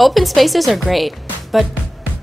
Open spaces are great, but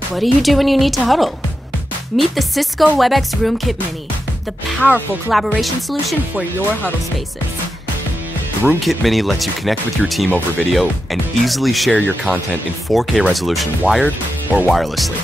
what do you do when you need to huddle? Meet the Cisco WebEx RoomKit Mini, the powerful collaboration solution for your huddle spaces. The RoomKit Mini lets you connect with your team over video and easily share your content in 4K resolution wired or wirelessly.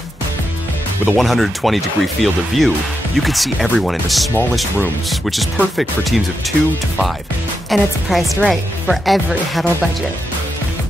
With a 120 degree field of view, you can see everyone in the smallest rooms, which is perfect for teams of two to five. And it's priced right for every huddle budget.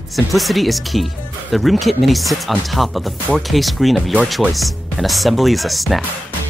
Simplicity is key. The RoomKit Mini sits on top of the 4K screen of your choice, and assembly is a snap.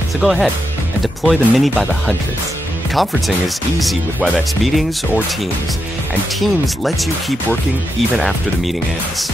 So go ahead and deploy the Mini by the hundreds. Conferencing is easy with WebEx Meetings or Teams, and Teams lets you keep working even after the meeting ends.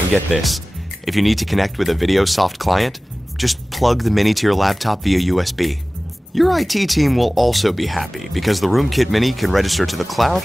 And get this if you need to connect with a VideoSoft client, just plug the Mini to your laptop via USB. Your IT team will also be happy because the RoomKit Mini can register to the cloud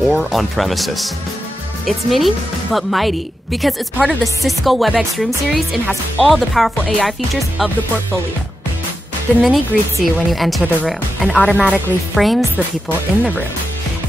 or on premises. It's mini, but mighty, because it's part of the Cisco WebEx Room series and has all the powerful AI features of the portfolio. The Mini greets you when you enter the room and automatically frames the people in the room.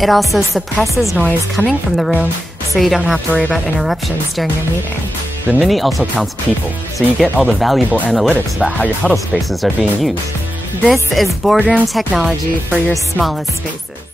It also suppresses noise coming from the room so you don't have to worry about interruptions during your meeting. The Mini also counts people, so you get all the valuable analytics about how your huddle spaces are being used. This is boardroom technology for your smallest spaces.